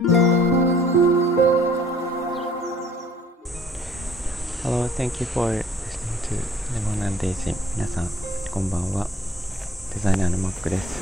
Hello, thank you for listening to Lemon and Daisy. 皆さんこんばんは。デザイナーのマックです。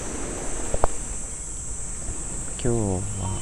今日は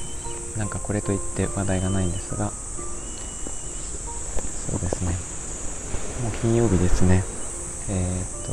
なんかこれといって話題がないんですがそうですね。もう金曜日ですね。えー、っ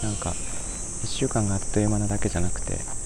となんか1週間があっという間なだけじゃなくて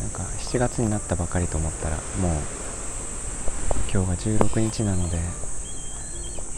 なんか7月になったばかりと思ったらもう今日は16日なので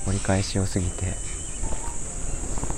折り返しを過ぎて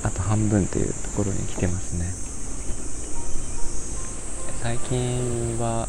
あと半分というところに来てますね。最近は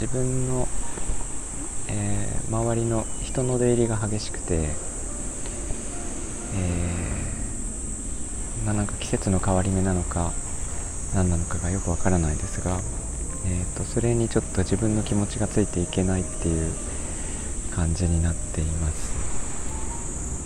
自分の、えー、周りの人の出入りが激しくて、えー、まあ、なんか季節の変わり目なのか何なのかがよくわからないですが、えーと、それにちょっと自分の気持ちがついていけないっていう感じになっています。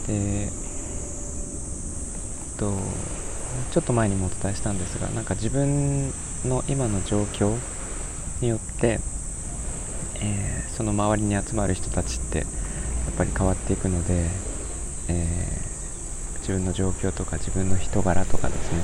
でえっとちょっと前にもお伝えしたんですがなんか自分の今の状況によって、えー、その周りに集まる人たちってやっぱり変わっていくので、えー、自分の状況とか自分の人柄とかですね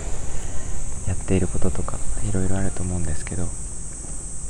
やっていることとかいろいろあると思うんですけど、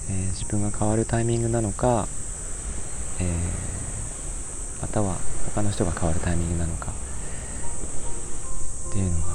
えー、自分が変わるタイミングなのか、えーまたは他の人が変わるタイミングなのかっていうのが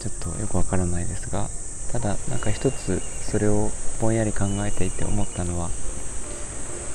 ちょっとよくわからないですがただなんか一つそれをぼんやり考えていて思ったのは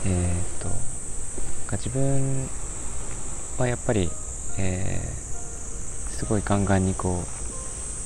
えー、っと自分はやっぱり、えー、すごいガンガンにこ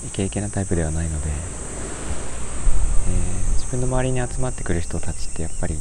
うイケイケなタイプではないので、自分の周りに集まってくる人たちってやっぱり、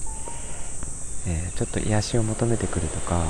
えー、ちょっと癒しを求めてくるとかあ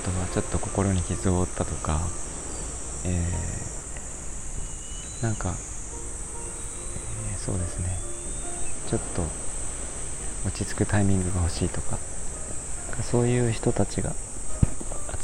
とはちょっと心に傷を負ったとか、えー、なんか、えー、そうですね。ちょっと落ち着くタイミングが欲しいとかそういう人たちが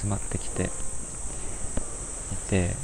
集まってきていて、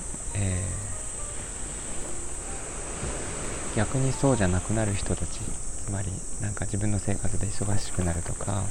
逆にそうじゃなくなる人たちつまりなんか自分の生活で忙しくなるとか、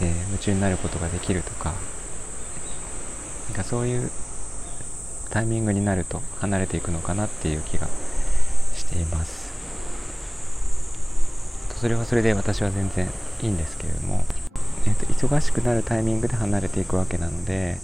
えー、夢中になることができるとかなんかそういうタイミングになると離れていくのかなっていう気がしています。それはそれで私は全然いいんですけれども、えーと、忙しくなるタイミングで離れていくわけなので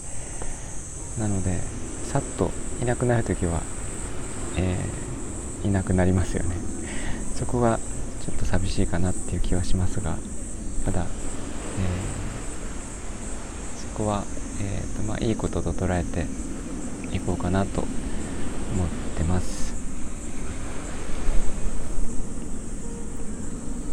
なのでさっといなくなる時は、えー、いなくなりますよね。そこがちょっと寂しいかなっていう気はしますがただ、えー、そこはえーとまあ、いいことと捉えていこうかなと思ってます。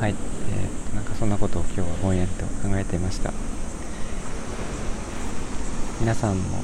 はい、えーと、なんかそんなことを今日はぼんやりと考えていました。皆さんも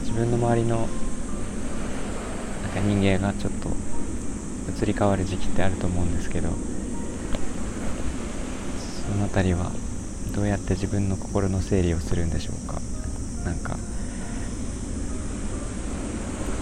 自分の周りのか人間がちょっと移り変わる時期ってあると思うんですけどその辺りはどうやって自分の心の整理をするんでしょうか？なんか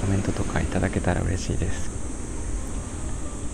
コメントとかいただけたら嬉しいです、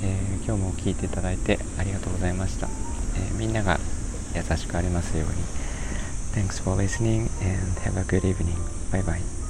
えー、今日も聞いていただいてありがとうございました、えー、みんなが優しくありますように Thanks for listening and have a good evening. Bye bye.